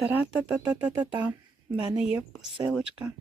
Тара-та-та-та-та-та. В мене є посилочка.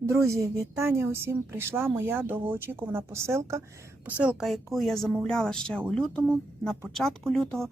Друзі, вітання усім! Прийшла моя довгоочікувана посилка. Посилка, яку я замовляла ще у лютому, на початку лютого.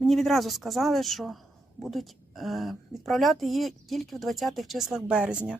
Мені відразу сказали, що будуть е, відправляти її тільки в 20-х числах березня.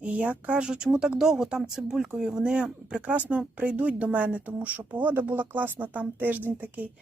І я кажу, чому так довго? Там цибулькові, вони прекрасно прийдуть до мене, тому що погода була класна, там тиждень такий.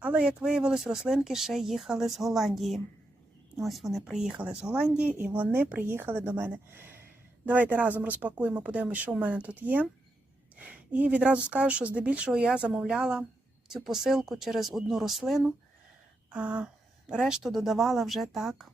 Але, як виявилось, рослинки ще їхали з Голландії. Ось вони приїхали з Голландії і вони приїхали до мене. Давайте разом розпакуємо, подивимося, що в мене тут є. І відразу скажу, що здебільшого я замовляла цю посилку через одну рослину, а решту додавала вже так,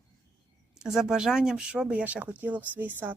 за бажанням, що би я ще хотіла в свій сад.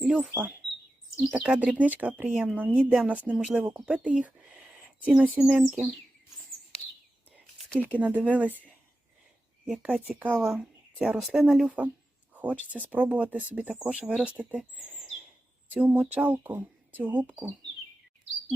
Люфа. Така дрібничка приємна. Ніде в нас неможливо купити їх, ці насінинки. Скільки надивилась, яка цікава ця рослина люфа. Хочеться спробувати собі також виростити цю мочалку, цю губку.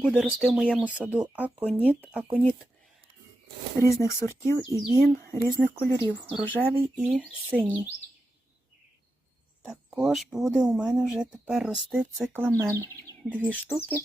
Буде рости в моєму саду аконіт. Аконіт різних сортів і він різних кольорів рожевий і синій. Також буде у мене вже тепер рости цикламен. Дві штуки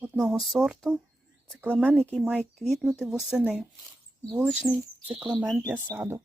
одного сорту. Цикламен, який має квітнути восени. Вуличний цикламен для саду.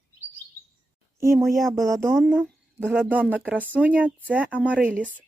І моя беладонна, беладонна красуня це амариліс.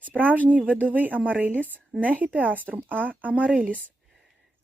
Справжній видовий амариліс, не гіпіаструм, а амариліс.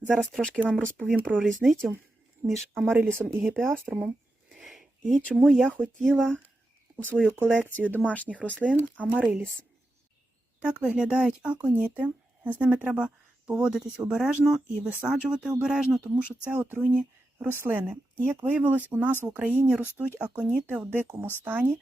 Зараз трошки вам розповім про різницю між амарилісом і гіпіаструмом. І чому я хотіла у свою колекцію домашніх рослин амариліс. Так виглядають аконіти. З ними треба поводитись обережно і висаджувати обережно, тому що це отруйні рослини. І як виявилось, у нас в Україні ростуть аконіти в дикому стані,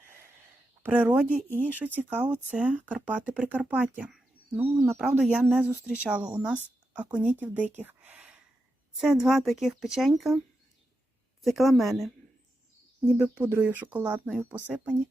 в природі, і що цікаво, це Карпати Прикарпаття. Ну, направду, я не зустрічала у нас аконітів диких. Це два таких печенька, цикламени ніби пудрою шоколадною посипані.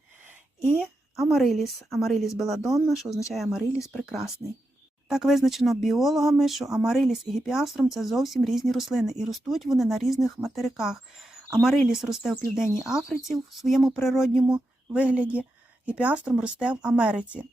І амариліс. Амариліс беладонна, що означає амариліс прекрасний. Так визначено біологами, що амариліс і гіпіаструм це зовсім різні рослини, і ростуть вони на різних материках. Амариліс росте у Південній Африці в своєму природньому вигляді, гіпіаструм росте в Америці.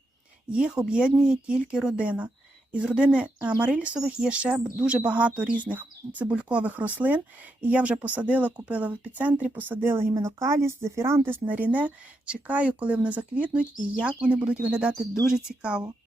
Їх об'єднує тільки родина. Із родини Марилісових є ще дуже багато різних цибулькових рослин. І я вже посадила, купила в епіцентрі, посадила гіменокаліс, зефірантис, наріне. Чекаю, коли вони заквітнуть і як вони будуть виглядати дуже цікаво.